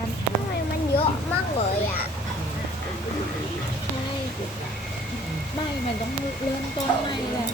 กัน ทำไมมันเยอะมากเลยอะ ใช่ไม่มันต้องเริ่มต้นใหม่แหละ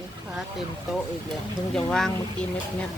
ลูกค้าเต็มโต๊ะอีกแล้วเพิ่งจะว่างเมื่อกี้เม็ดเนี้ย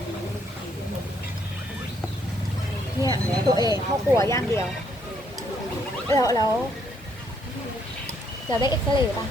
เนี่ยตัวเองเข้าครัวอย่างเดียว แล้วแล้ว จะได้เอ็กซเรย์ป่ะ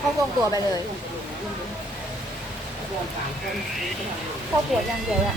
เข้ากองตัวไปเลยเข้าครัวอย่างเดียวอะ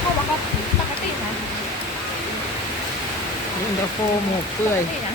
เข้ามาก็ปกตินะยินตาโฟหมูเปื่อยปกตินะ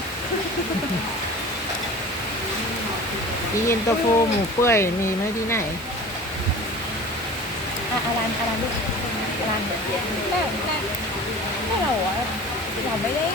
นี่ยินตาโฟหมูเปื่อยมีไหมที่ไหนอะอารันอารันลูกอารันแต่แต่แต่เราอะเราไม่ได้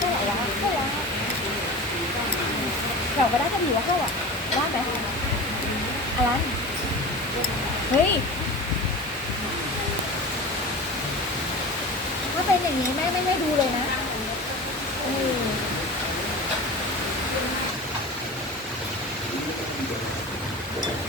ก็เราว่าก็ว่า เราก็ได้ก็ดีว่าเข้าอะว่าไหมอารันเฮ้ยถ้าเป็นอย่างนี้แม่ไม่ให้ดูเลยนะ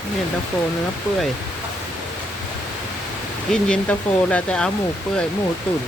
เยินตาโฟเนื้อเปื่อย กินยินตาโฟแล้วแต่เอาหมูเปื่อย หมูตุ๋น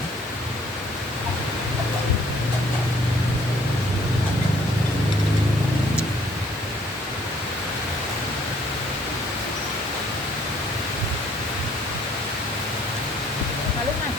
ลูกมา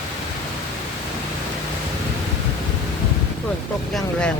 ส่วนตกย่างแรง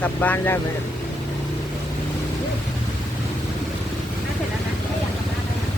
กลับบ้านได้ไหม อะเสร็จแล้วนะไม่อยากกลับบ้านแล้วนะ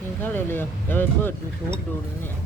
กินข้าวเร็วๆจะไปเปิดยูทูบดูนเนี่ย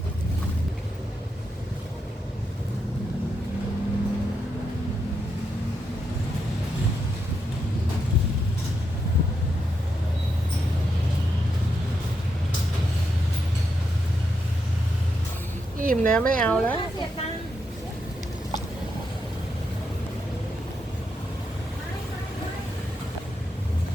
อิ่มแล้วไม่เอาแล้ว เสียตังค์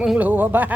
มึงรู้ว่าบ้า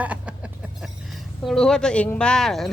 มึงรู้ว่าตัวเองบ้าเหรอ